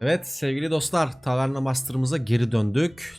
Evet sevgili dostlar Taverna Master'ımıza geri döndük.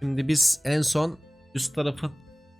Şimdi biz en son üst tarafı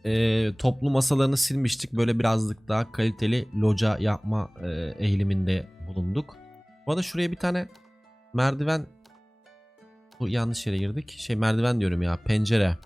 e, toplu masalarını silmiştik. Böyle birazcık daha kaliteli loca yapma e, eğiliminde bulunduk. Bu arada şuraya bir tane merdiven bu yanlış yere girdik. Şey merdiven diyorum ya pencere.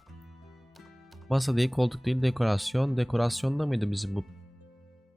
Masa değil koltuk değil dekorasyon. Dekorasyonda mıydı bizim bu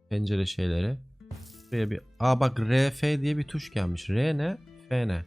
pencere şeyleri? Buraya bir Aa bak RF diye bir tuş gelmiş. R ne? F ne?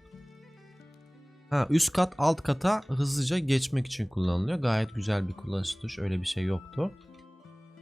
Ha üst kat alt kata hızlıca geçmek için kullanılıyor. Gayet güzel bir kullanıcı tuş. Öyle bir şey yoktu.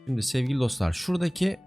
Şimdi sevgili dostlar şuradaki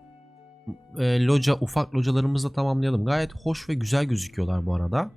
e, loca ufak localarımızı da tamamlayalım. Gayet hoş ve güzel gözüküyorlar bu arada.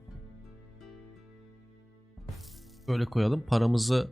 Böyle koyalım. Paramızı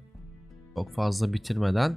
çok fazla bitirmeden.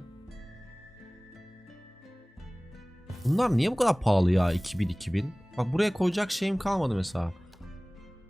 Bunlar niye bu kadar pahalı ya 2000 2000? Bak buraya koyacak şeyim kalmadı mesela.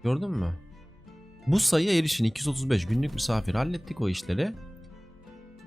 Gördün mü? Bu sayıya erişin 235 günlük misafir hallettik o işleri.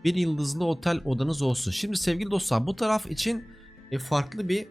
Bir yıldızlı otel odanız olsun. Şimdi sevgili dostlar bu taraf için e, farklı bir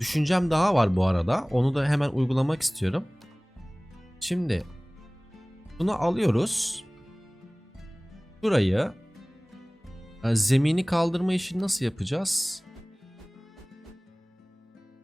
düşüncem daha var bu arada. Onu da hemen uygulamak istiyorum. Şimdi bunu alıyoruz. Burayı e, zemini kaldırma işini nasıl yapacağız?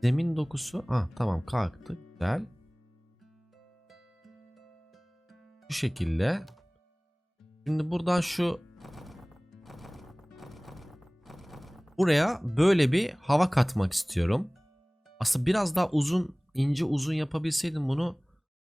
Zemin dokusu. Ah tamam kalktı. Güzel. Bu şekilde. Şimdi buradan şu buraya böyle bir hava katmak istiyorum. Aslında biraz daha uzun, ince uzun yapabilseydim bunu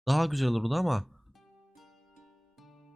daha güzel olurdu ama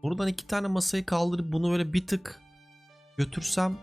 buradan iki tane masayı kaldırıp bunu böyle bir tık götürsem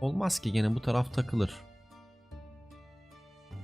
olmaz ki gene bu taraf takılır.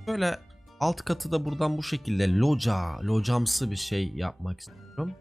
Böyle alt katı da buradan bu şekilde loca, locamsı bir şey yapmak istiyorum.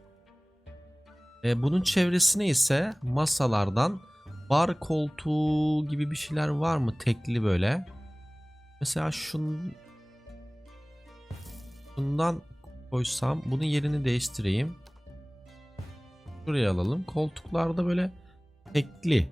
E, bunun çevresine ise masalardan bar koltuğu gibi bir şeyler var mı tekli böyle? Mesela şun şundan koysam bunun yerini değiştireyim. Şuraya alalım. Koltuklarda böyle tekli.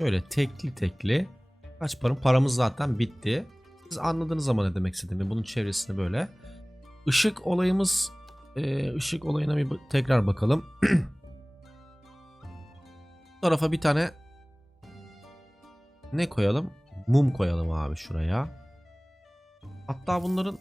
Böyle tekli tekli. Kaç param? Paramız zaten bitti. Siz anladığınız zaman ne demek istediğimi. Bunun çevresini böyle. Işık olayımız e, ışık olayına bir tekrar bakalım. Bu tarafa bir tane ne koyalım? Mum koyalım abi şuraya. Hatta bunların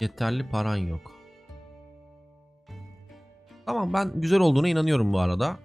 yeterli paran yok. Tamam ben güzel olduğuna inanıyorum bu arada.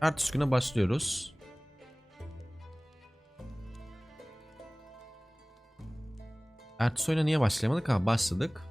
Ertesi güne başlıyoruz. Oyuna niye başlayamadık? Ha başladık.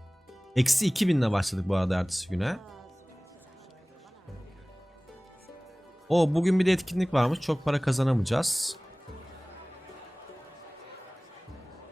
Eksi 2000 ile başladık bu arada ertesi güne. O bugün bir de etkinlik varmış. Çok para kazanamayacağız.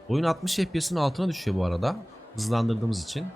Oyun 60 FPS'in altına düşüyor bu arada. Hızlandırdığımız için.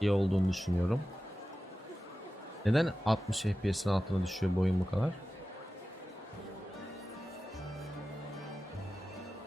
İyi olduğunu düşünüyorum. Neden 60 FPS'in altına düşüyor bu oyun bu kadar?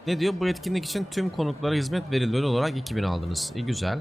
Ne diyor? Bu etkinlik için tüm konuklara hizmet öyle olarak 2000 aldınız. İyi güzel.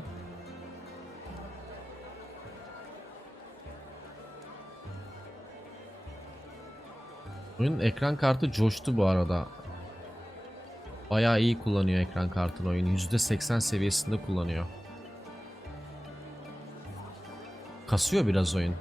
Oyunun ekran kartı coştu bu arada. Bayağı iyi kullanıyor ekran kartını oyunu. %80 seviyesinde kullanıyor. Kasıyor biraz oyun.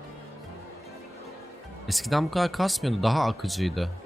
Eskiden bu kadar kasmıyordu. Daha akıcıydı.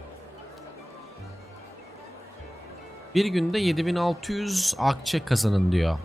Bir günde 7600 akçe kazanın diyor.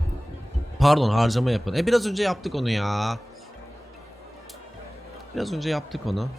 Pardon harcama yapın. E biraz önce yaptık onu ya. Biraz önce yaptık onu.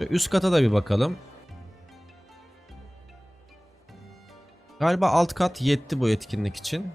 Üst kata da bir bakalım. Galiba alt kat yetti bu etkinlik için.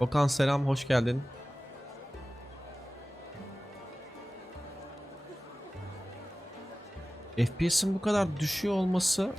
Okan selam hoş geldin. FPS'in bu kadar düşüyor olması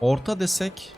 orta desek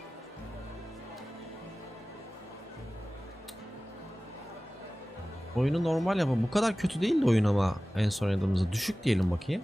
Oyunu normal ama bu kadar kötü değil de oyun ama en son oynadığımızda düşük diyelim bakayım.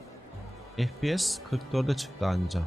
FPS 44'e çıktı anca.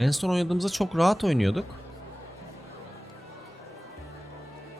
En son oynadığımızda çok rahat oynuyorduk.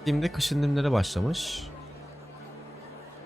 Steam'de kış indirimleri başlamış.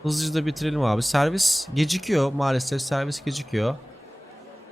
Hızlıca da bitirelim abi. Servis gecikiyor maalesef. Servis gecikiyor.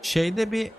Şeyde bir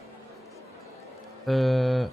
eee,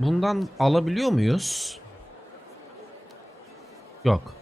bundan alabiliyor muyuz? Yok.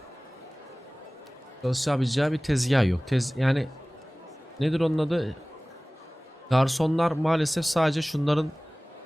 Çalışabileceği bir tezgah yok. Tez yani nedir onun adı? Garsonlar maalesef sadece şunların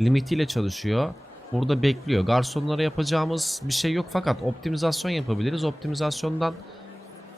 limitiyle çalışıyor. Burada bekliyor. Garsonlara yapacağımız bir şey yok fakat optimizasyon yapabiliriz. Optimizasyondan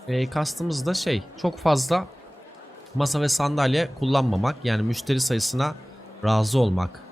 e, kastımız da şey çok fazla masa ve sandalye kullanmamak. Yani müşteri sayısına razı olmak.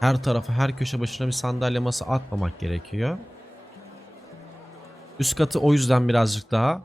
Her tarafa her köşe başına bir sandalye masa atmamak gerekiyor. Üst katı o yüzden birazcık daha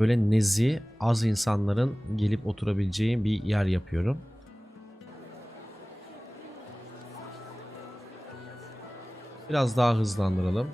böyle nezih az insanların gelip oturabileceği bir yer yapıyorum. Biraz daha hızlandıralım.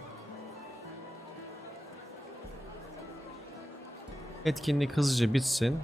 Etkinlik hızlıca bitsin.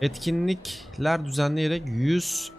Etkinlikler düzenleyerek 100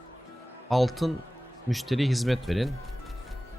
altın müşteri hizmet verin.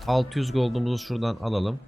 600 gold'umuzu şuradan alalım.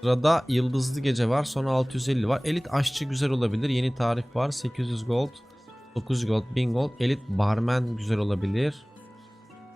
Sırada yıldızlı gece var. Sonra 650 var. Elit aşçı güzel olabilir. Yeni tarif var. 800 gold. 900 gold. 1000 gold. Elit barmen güzel olabilir.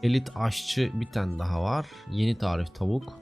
Elit aşçı bir tane daha var. Yeni tarif tavuk.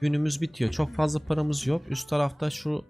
Günümüz bitiyor. Çok fazla paramız yok. Üst tarafta şu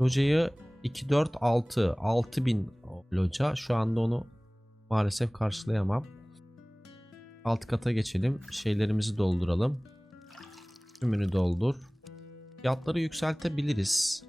locayı 2, 4, 6. 6000 loca. Şu anda onu maalesef karşılayamam. Alt kata geçelim. Şeylerimizi dolduralım. Tümünü doldur. Fiyatları yükseltebiliriz.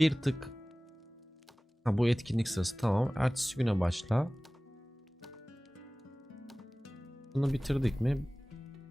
Bir tık. Ha, bu etkinlik sırası tamam. Ertesi güne başla. Bunu bitirdik mi?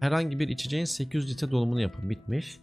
Herhangi bir içeceğin 800 litre dolumunu yapın. Bitmiş.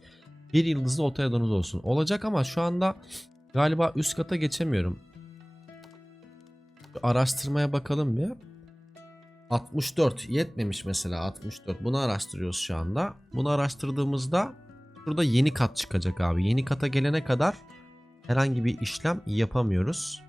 Bir yıldızlı otel adınız olsun. Olacak ama şu anda galiba üst kata geçemiyorum. Şu araştırmaya bakalım bir. 64 yetmemiş mesela 64. Bunu araştırıyoruz şu anda. Bunu araştırdığımızda burada yeni kat çıkacak abi. Yeni kata gelene kadar herhangi bir işlem yapamıyoruz.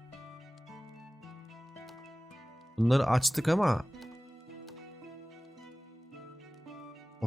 Bunları açtık ama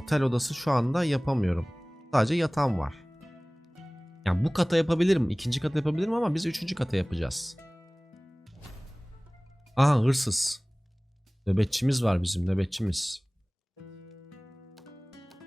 otel odası şu anda yapamıyorum. Sadece yatağım var. Yani bu kata yapabilirim. ikinci kata yapabilirim ama biz üçüncü kata yapacağız. Aha hırsız. Nöbetçimiz var bizim nöbetçimiz.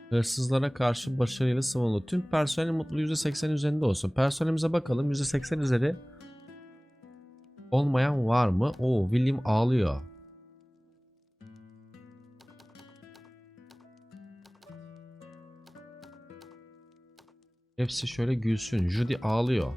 Hırsızlara karşı başarıyla savunuldu. Tüm personelin mutluluğu %80 üzerinde olsun. Personelimize bakalım. %80 üzeri olmayan var mı? Oo William ağlıyor. Hepsi şöyle gülsün. Judy ağlıyor.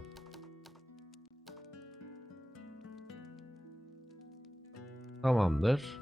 Tamamdır.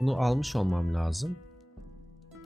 Bunu almış olmam lazım.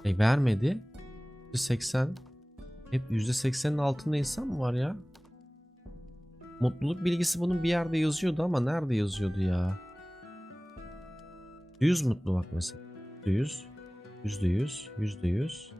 E vermedi. %80. Hep %80'in altında insan mı var ya? Mutluluk bilgisi bunun bir yerde yazıyordu ama nerede yazıyordu ya? %100 mutlu bak mesela. %100. %100. %100.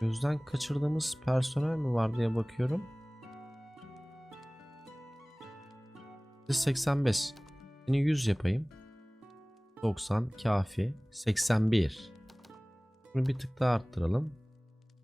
Gözden kaçırdığımız personel mi var diye bakıyorum. 85. Seni 100 yapayım. 90 kafi. 81. Bunu bir tık daha arttıralım.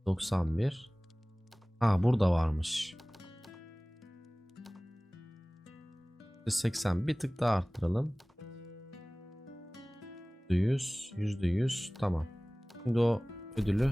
91. Ha burada varmış. 80 bir tık daha arttıralım. %100 %100 tamam. Şimdi o ödülü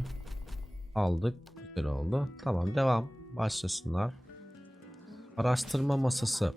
aldık. Güzel oldu. Tamam devam. Başlasınlar. Araştırma masası.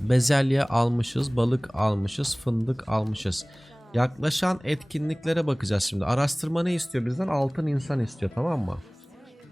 Bezelye almışız, balık almışız, fındık almışız. Yaklaşan etkinliklere bakacağız şimdi. Araştırma ne istiyor bizden? Altın insan istiyor tamam mı?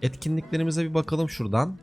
Etkinliklerimize bir bakalım şuradan.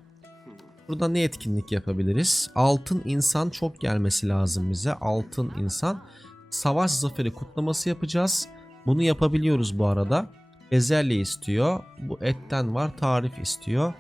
Burada ne etkinlik yapabiliriz? Altın insan çok gelmesi lazım bize. Altın insan. Savaş zaferi kutlaması yapacağız. Bunu yapabiliyoruz bu arada. Bezelye istiyor. Bu etten var. Tarif istiyor.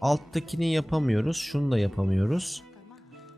Alttakini yapamıyoruz. Şunu da yapamıyoruz.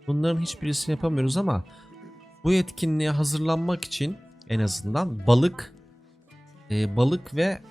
Bunların hiçbirisini yapamıyoruz ama bu etkinliğe hazırlanmak için en azından balık e, balık ve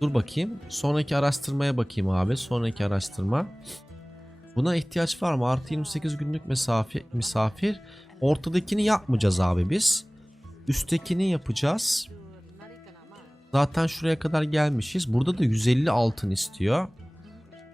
Dur bakayım. Sonraki araştırmaya bakayım abi. Sonraki araştırma. Buna ihtiyaç var mı? Artı 28 günlük misafir. misafir. Ortadakini yapmayacağız abi biz. Üsttekini yapacağız. Zaten şuraya kadar gelmişiz. Burada da 150 altın istiyor.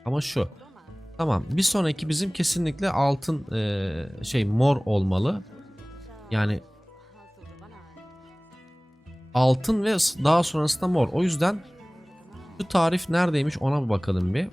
Ama şu. Tamam. Bir sonraki bizim kesinlikle altın eee, şey mor olmalı. Yani altın ve daha sonrasında mor. O yüzden şu tarif neredeymiş ona bakalım bir.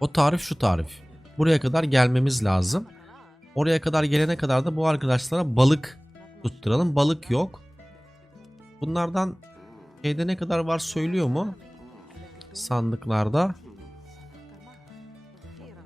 O tarif şu tarif. Buraya kadar gelmemiz lazım. Oraya kadar gelene kadar da bu arkadaşlara balık tutturalım. Balık yok. Bunlardan şeyde ne kadar var söylüyor mu? Sandıklarda.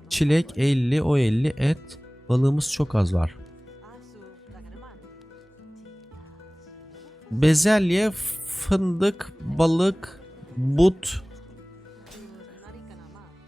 Çilek 50, o 50 et. Balığımız çok az var. Bezelye, fındık, balık, but.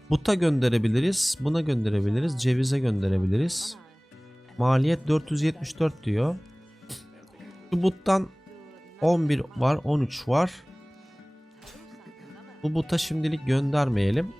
Buta gönderebiliriz. Buna gönderebiliriz. Cevize gönderebiliriz. Maliyet 474 diyor. Şu buttan 11 var, 13 var. Bu buta şimdilik göndermeyelim.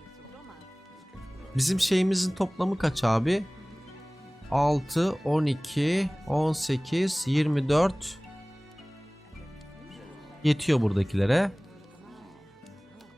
Bizim şeyimizin toplamı kaç abi? 6, 12, 18, 24 Yetiyor buradakilere.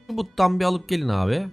Şu buttan bir alıp gelin abi.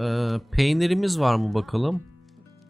Ee, peynirimiz var mı bakalım?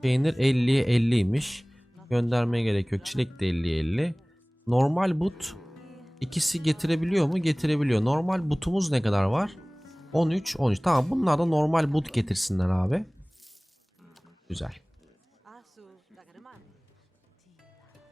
Peynir 50'ye 50'ymiş. Göndermeye gerek yok. Çilek de 50'ye 50. Normal but ikisi getirebiliyor mu? Getirebiliyor. Normal butumuz ne kadar var? 13, 13. Tamam bunlar da normal but getirsinler abi. Güzel.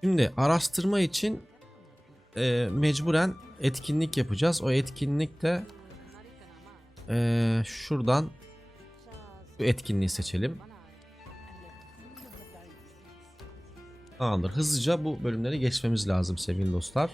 Şimdi araştırma için e, mecburen etkinlik yapacağız. O etkinlik de e, şuradan bu etkinliği seçelim. Tamamdır. Hızlıca bu bölümleri geçmemiz lazım sevgili dostlar.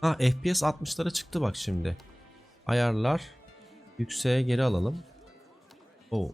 Ha FPS 60'lara çıktı bak şimdi. Ayarlar. Yükseğe geri alalım. Oo.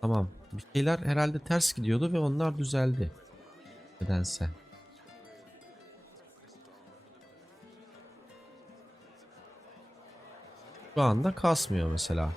Tamam. Bir şeyler herhalde ters gidiyordu ve onlar düzeldi. Nedense. Şu anda kasmıyor mesela.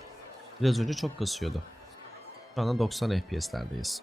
Biraz önce çok kasıyordu. Şu anda 90 FPS'lerdeyiz.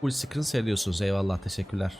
Full screen seyrediyorsunuz. Eyvallah teşekkürler.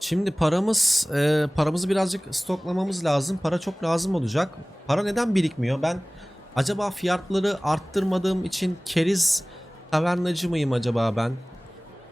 Şimdi paramız e, paramızı birazcık stoklamamız lazım. Para çok lazım olacak. Para neden birikmiyor? Ben acaba fiyatları arttırmadığım için keriz tavernacı mıyım acaba ben?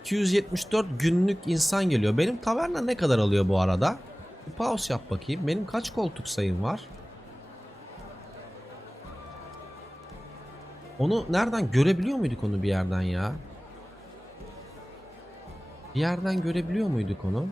274 günlük insan geliyor. Benim taverna ne kadar alıyor bu arada? Bir pause yap bakayım. Benim kaç koltuk sayım var? Onu nereden görebiliyor muyduk onu bir yerden ya? Bir yerden görebiliyor muyduk onu?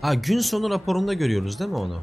Ha gün sonu raporunda görüyoruz değil mi onu?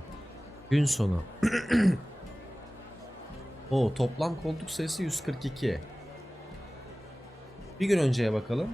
Gün sonu. o toplam koltuk sayısı 142. Bir gün önceye bakalım.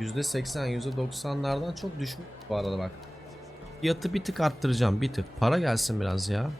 %80, %90'lardan çok düşmüş bu arada bak. Fiyatı bir tık arttıracağım bir tık. Para gelsin biraz ya.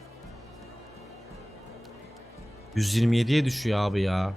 127'ye düşüyor abi ya.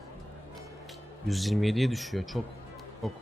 127'ye düşüyor çok çok.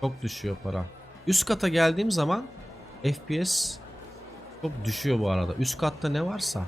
Çok düşüyor para. Üst kata geldiğim zaman FPS çok düşüyor bu arada. Üst katta ne varsa.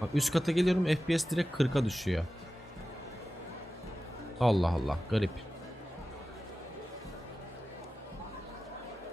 Bak üst kata geliyorum FPS direkt 40'a düşüyor. Allah Allah garip.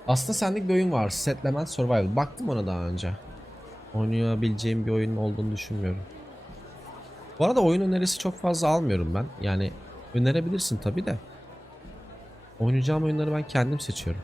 Aslında senlik bir oyun var. Settlement Survival. Baktım ona daha önce. Oynayabileceğim bir oyun olduğunu düşünmüyorum. Bu arada oyun önerisi çok fazla almıyorum ben. Yani önerebilirsin tabi de. Oynayacağım oyunları ben kendim seçiyorum.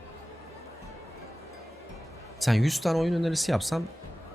Sen 100 tane oyun önerisi yapsan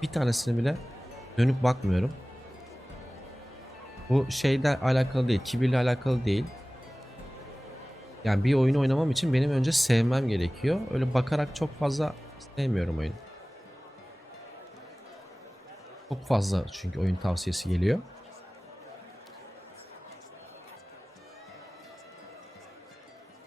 bir tanesini bile dönüp bakmıyorum. Bu şeyle alakalı değil, kibirle alakalı değil. Yani bir oyunu oynamam için benim önce sevmem gerekiyor. Öyle bakarak çok fazla sevmiyorum oyunu. Çok fazla çünkü oyun tavsiyesi geliyor.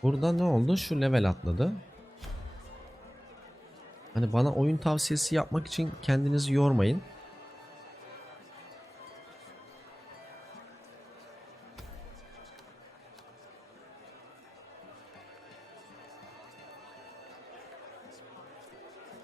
Burada ne oldu? Şu level atladı. Hani bana oyun tavsiyesi yapmak için kendinizi yormayın.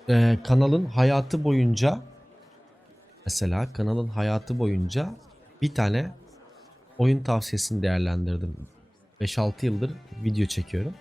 Ee, kanalın hayatı boyunca mesela kanalın hayatı boyunca bir tane oyun tavsiyesini değerlendirdim. 5-6 yıldır video çekiyorum.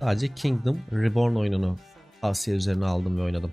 Sadece Kingdom Reborn oyununu tavsiye üzerine aldım ve oynadım.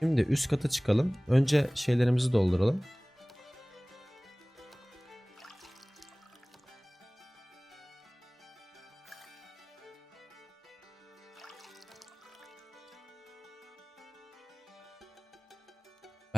Şimdi üst kata çıkalım. Önce şeylerimizi dolduralım.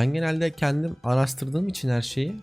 Ben genelde kendim araştırdığım için her şeyi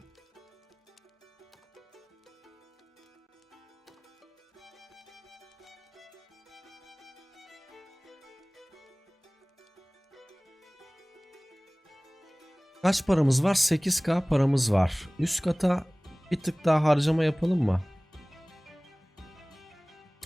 Kaç paramız var? 8k paramız var. Üst kata bir tık daha harcama yapalım mı?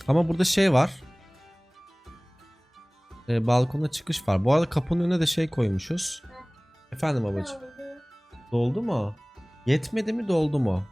Ama burada şey var. Ee, balkona çıkış var. Bu arada kapının önüne de şey koymuşuz. Efendim babacığım. Doldu mu? Yetmedi mi doldu mu?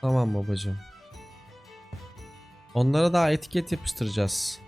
Tamam babacığım. Onlara daha etiket yapıştıracağız.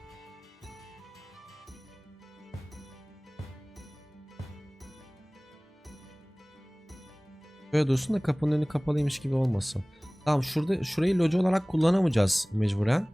Şöyle dursun da kapının önü kapalıymış gibi olmasın. Tamam şurada şurayı loca olarak kullanamayacağız mecburen.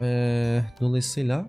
Ee, dolayısıyla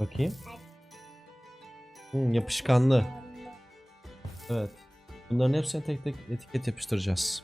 Bakayım. Hmm, yapışkanlı. Evet. Bunların hepsine tek tek etiket yapıştıracağız.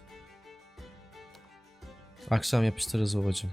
Akşam yapıştırırız babacığım.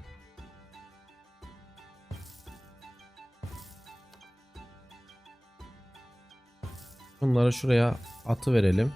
Bunları şuraya atı verelim.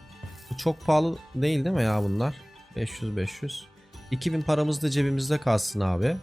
Çok pahalı değil değil mi ya bunlar? 500 500. 2000 paramız da cebimizde kalsın abi.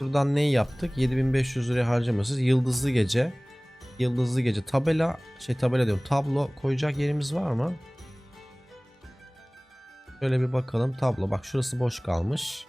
Buradan neyi yaptık? 7500 liraya harcamışız. Yıldızlı gece. Yıldızlı gece. Tabela şey tabela diyorum. Tablo koyacak yerimiz var mı? Şöyle bir bakalım. Tablo. Bak şurası boş kalmış.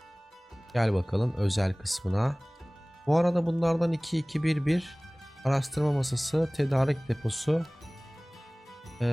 Gel bakalım özel kısmına. Bu arada bunlardan 2 2 1 1 araştırma masası, tedarik deposu. Ee,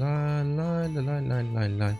la la la la la.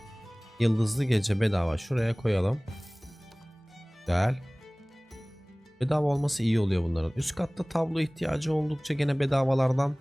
Yıldızlı gece bedava. Şuraya koyalım. Güzel. Bedava olması iyi oluyor bunların. Üst katta tablo ihtiyacı oldukça gene bedavalardan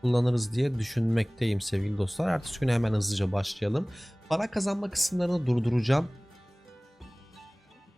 kullanırız diye düşünmekteyim sevgili dostlar. Ertesi güne hemen hızlıca başlayalım. Para kazanma kısımlarını durduracağım.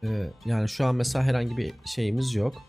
Ee, yani şu an mesela herhangi bir şeyimiz yok.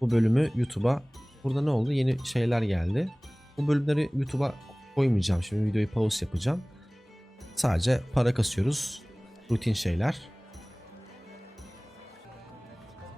Bu bölümü YouTube'a burada ne oldu? Yeni şeyler geldi. Bu bölümleri YouTube'a koymayacağım. Şimdi videoyu pause yapacağım. Sadece para kasıyoruz. Rutin şeyler.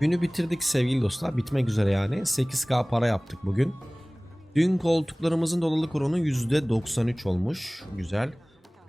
Günü bitirdik sevgili dostlar. Bitmek üzere yani. 8k para yaptık bugün. Dün koltuklarımızın doluluk oranı %93 olmuş. Güzel.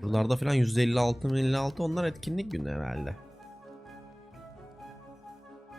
Buralarda falan %56 56 onlar etkinlik günü herhalde.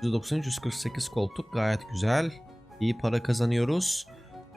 %93 148 koltuk gayet güzel. İyi para kazanıyoruz.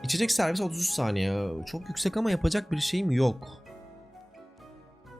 İçecek servisi 33 saniye. Çok yüksek ama yapacak bir şeyim yok.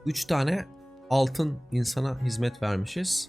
3 tane altın insana hizmet vermişiz.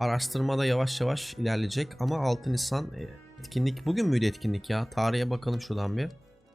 Araştırmada yavaş yavaş ilerleyecek ama altın insan e, etkinlik bugün müydü etkinlik ya? Tarihe bakalım şuradan bir.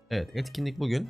Evet etkinlik bugün.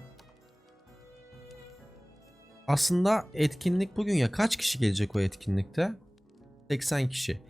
Aslında etkinlik bugün ya kaç kişi gelecek o etkinlikte? 80 kişi.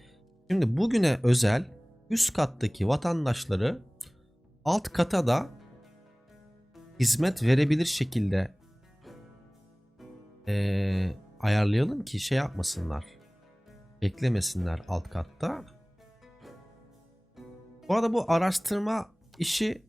Şimdi bugüne özel üst kattaki vatandaşları alt kata da hizmet verebilir şekilde eee, ayarlayalım ki şey yapmasınlar. Beklemesinler alt katta. Bu arada bu araştırma işi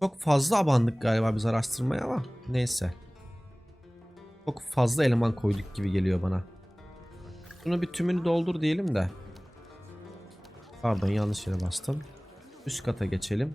çok fazla abandık galiba biz araştırmaya ama neyse. Çok fazla eleman koyduk gibi geliyor bana. Bunu bir tümünü doldur diyelim de. Pardon yanlış yere bastım. Üst kata geçelim.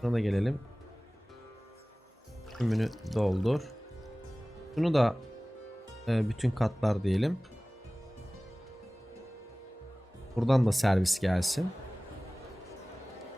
Şuna gelelim. Tümünü doldur. Şunu da e, bütün katlar diyelim. Buradan da servis gelsin.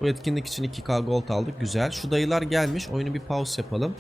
Bu etkinlik için 2K gold aldık. Güzel. Şu dayılar gelmiş. Oyunu bir pause yapalım.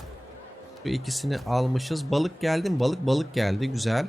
Şu ikisini almışız. Balık geldi mi? Balık balık geldi. Güzel.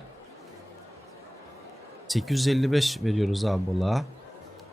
855 veriyoruz abi balığa.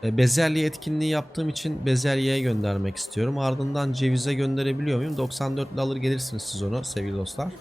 E, bezelye etkinliği yaptığım için bezelyeye göndermek istiyorum. Ardından cevize gönderebiliyor muyum? 94 ile alır gelirsiniz siz onu sevgili dostlar.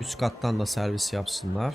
Üst kattan da servis yapsınlar.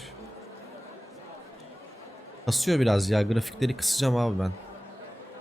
Kasıyor biraz ya. Grafikleri kısacağım abi ben.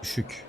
Düşük.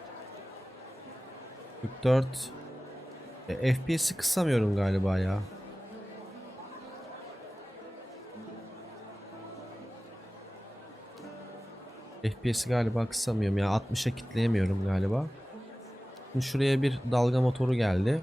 44. E, FPS'i kısamıyorum galiba ya. FPS'i galiba kısamıyorum ya. 60'a kitleyemiyorum galiba. Şimdi şuraya bir dalga motoru geldi.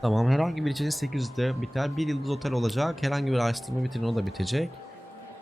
Tamam herhangi bir içeceğin 800'de biter. Bir yıldız otel olacak. Herhangi bir araştırma bitirin o da bitecek.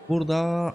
Burada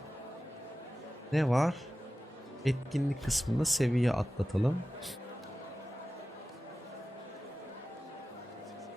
ne var? Etkinlik kısmında seviye atlatalım.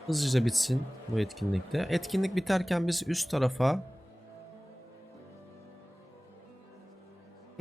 Hızlıca bitsin bu etkinlikte. Etkinlik biterken biz üst tarafa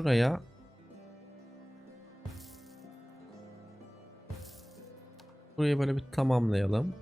şuraya Burayı böyle bir tamamlayalım.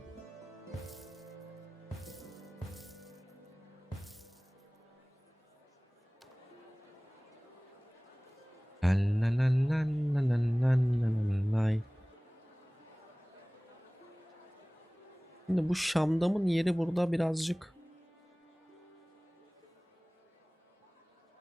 Şimdi bu Şamdam'ın yeri burada birazcık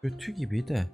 kötü gibi de.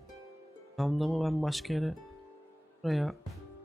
Şamdamı ben başka yere buraya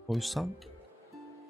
koysam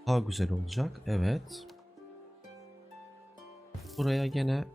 daha güzel olacak. Evet. Buraya gene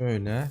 böyle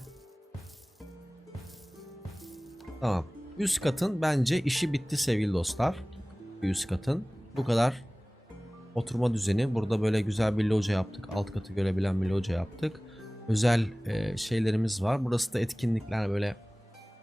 Tamam. Üst katın bence işi bitti sevgili dostlar. Üst katın. Bu kadar oturma düzeni. Burada böyle güzel bir loca yaptık. Alt katı görebilen bir loca yaptık. Özel e, şeylerimiz var. Burası da etkinlikler böyle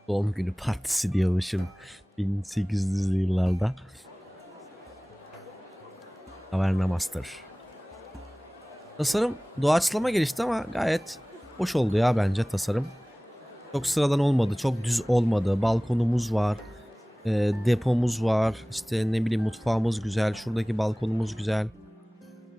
doğum günü partisi diyormuşum. 1800'lü yıllarda. Taverna Master. Tasarım doğaçlama gelişti ama gayet hoş oldu ya bence tasarım. Çok sıradan olmadı. Çok düz olmadı. Balkonumuz var. e, depomuz var. İşte ne bileyim mutfağımız güzel. Şuradaki balkonumuz güzel.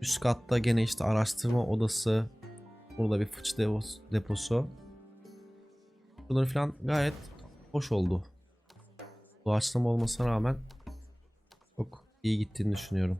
Üst katta gene işte araştırma odası. Burada bir fıç depos- deposu. Bunları falan gayet hoş oldu. Doğaçlama olmasına rağmen çok iyi gittiğini düşünüyorum.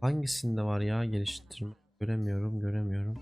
Hangisinde var ya geliştirme? Göremiyorum, göremiyorum.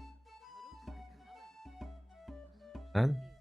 Ben?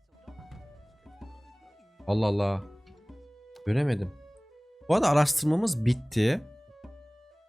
Allah Allah. Göremedim. Bu arada araştırmamız bitti.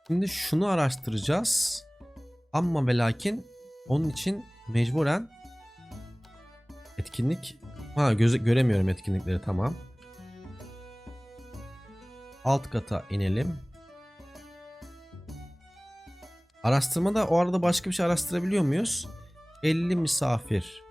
Şimdi şunu araştıracağız. Ama ve lakin onun için mecburen etkinlik ha göze göremiyorum etkinlikleri tamam. Alt kata inelim. Araştırmada o arada başka bir şey araştırabiliyor muyuz? 50 misafir.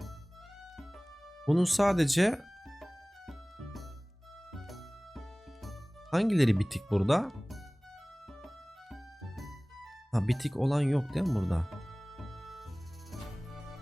Bunun sadece hangileri bitik burada? Ha bitik olan yok değil mi burada?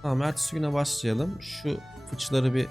Tamam ertesi güne başlayalım. Şu fıçları bir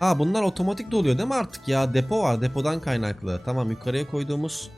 Ha bunlar otomatik doluyor değil mi artık ya? Depo var. Depodan kaynaklı. Tamam yukarıya koyduğumuz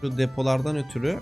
şu depolardan ötürü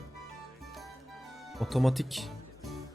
otomatik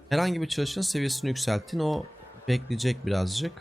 herhangi bir çalışın seviyesini yükseltin. O bekleyecek birazcık.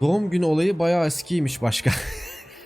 Doğum günü olayı bayağı eskiymiş başka.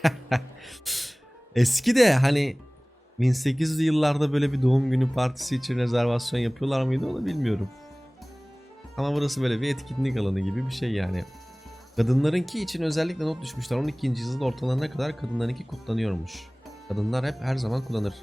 Eski de hani 1800'lü yıllarda böyle bir doğum günü partisi için rezervasyon yapıyorlar mıydı onu bilmiyorum. Ama burası böyle bir etkinlik alanı gibi bir şey yani. Kadınlarınki için özellikle not düşmüşler. 12. yüzyıl ortalarına kadar kadınlarınki kutlanıyormuş. Kadınlar hep her zaman kullanır.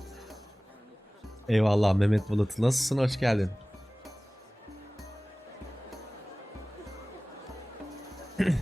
Eyvallah Mehmet Bulat'ı nasılsın hoş geldin.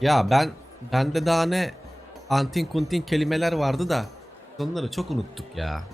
ya ben bende daha ne antin kuntin kelimeler vardı da Onları çok unuttuk ya.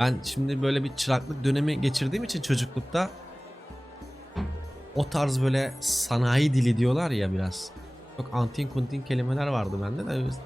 Ben şimdi böyle bir çıraklık dönemi geçirdiğim için çocuklukta o tarz böyle sanayi dili diyorlar ya biraz. Çok antin kuntin kelimeler vardı bende de biz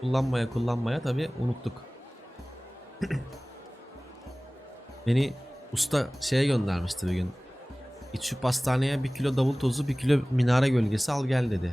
kullanmaya kullanmaya tabi unuttuk. Beni usta şeye göndermişti bir gün. Git şu pastaneye bir kilo davul tozu bir kilo minare gölgesi al gel dedi.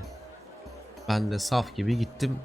Ben de saf gibi gittim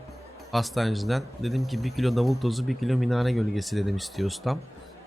pastaneciden. Dedim ki bir kilo davul tozu bir kilo minare gölgesi dedim istiyor ustam.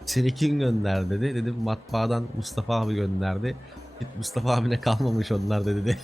Seni kim gönder dedi. Dedim matbaadan Mustafa abi gönderdi. Git Mustafa abine kalmamış onlar dedi de.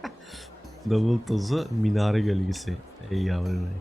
davul tozu minare gölgesi. Ey yavrum ey.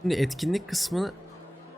Şimdi etkinlik kısmını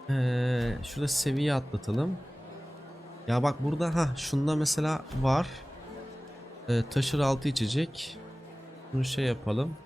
eee, şurada seviye atlatalım. Ya bak burada ha şunda mesela var. Eee, taşır altı içecek. Bunu şey yapalım.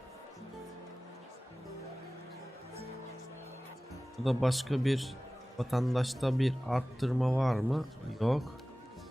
Burada başka bir vatandaşta bir arttırma var mı? Yok.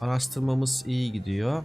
Araştırmamız iyi gidiyor.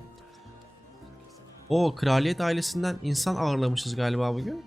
O kraliyet ailesinden insan ağırlamışız galiba bugün.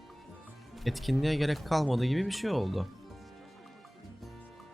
Etkinliğe gerek kalmadı gibi bir şey oldu.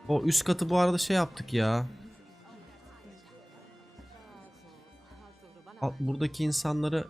O üst katı bu arada şey yaptık ya. Buradaki insanları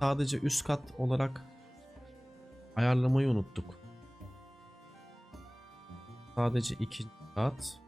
sadece üst kat olarak ayarlamayı unuttuk. Sadece iki kat.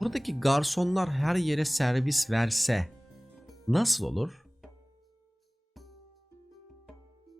Buradaki garsonlar her yere servis verse nasıl olur?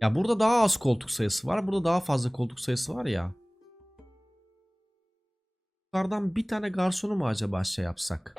Ya burada daha az koltuk sayısı var. Burada daha fazla koltuk sayısı var ya. Bunlardan bir tane garsonu mu acaba şey yapsak?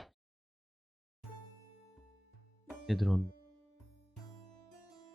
Nedir onun?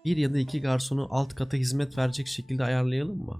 Bir ya da iki garsonu alt kata hizmet verecek şekilde ayarlayalım mı?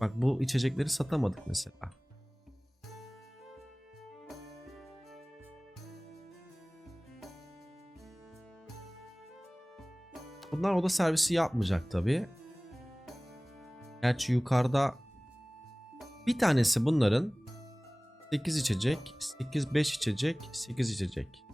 Bak bu içecekleri satamadık mesela. Bunlar oda servisi yapmayacak tabi. Gerçi yukarıda bir tanesi bunların 8 içecek, 8 5 içecek, 8 içecek.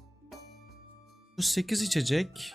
Bu 8 içecek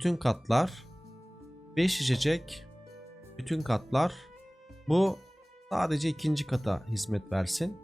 bütün katlar 5 içecek bütün katlar bu sadece ikinci kata hizmet versin.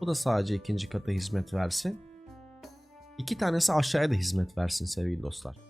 Bu da sadece ikinci kata hizmet versin. İki tanesi aşağıya da hizmet versin sevgili dostlar.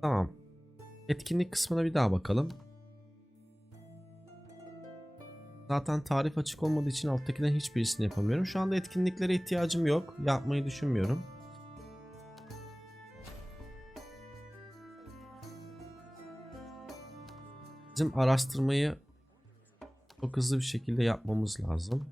Tamam. Etkinlik kısmına bir daha bakalım. Zaten tarif açık olmadığı için alttakilerin hiçbirisini yapamıyorum. Şu anda etkinliklere ihtiyacım yok. Yapmayı düşünmüyorum. Bizim araştırmayı çok hızlı bir şekilde yapmamız lazım.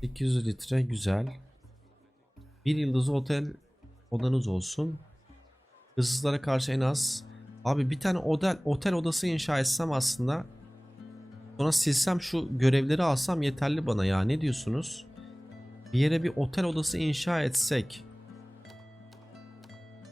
800 litre güzel. Bir yıldızlı otel odanız olsun. Hırsızlara karşı en az. Abi bir tane otel, otel odası inşa etsem aslında. Sonra silsem şu görevleri alsam yeterli bana ya. Ne diyorsunuz? Bir yere bir otel odası inşa etsek.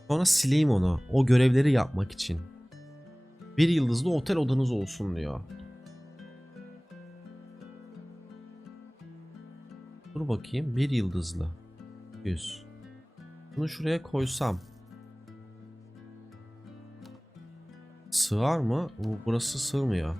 Sonra sileyim onu. O görevleri yapmak için. Bir yıldızlı otel odanız olsun diyor. Dur bakayım. Bir yıldızlı. 100. Bunu şuraya koysam. Sığar mı? Bu- Burası sığmıyor.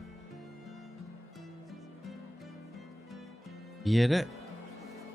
Bir yere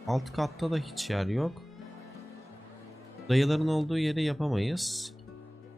alt katta da hiç yer yok. Dayıların olduğu yeri yapamayız.